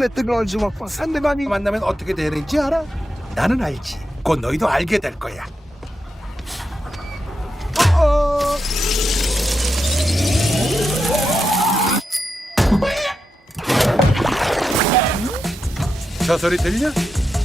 내 뜨거운 주먹과 상대방이 만나면 어떻게 되는지 알아? 나는 알지. 곧 너희도 알게 될 거야. 어, 저 소리 들려?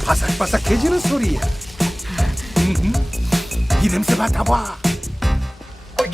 바삭바삭해지는 소리야. 이 냄새 맡아봐.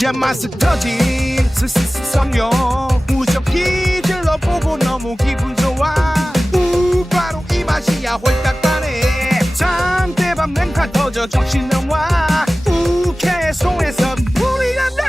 야 맛을 터진 스스스 성룡 홀딱 반해 잠대밤 냉판 터져 정신 나와. 우쾌 송에서 물이 난다!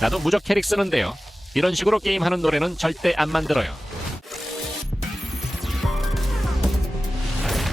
나도 무적 캐릭 쓰는데요. 이런 식으로 게임하는 노래는 절대 안 만들어요.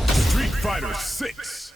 Street Fighter 6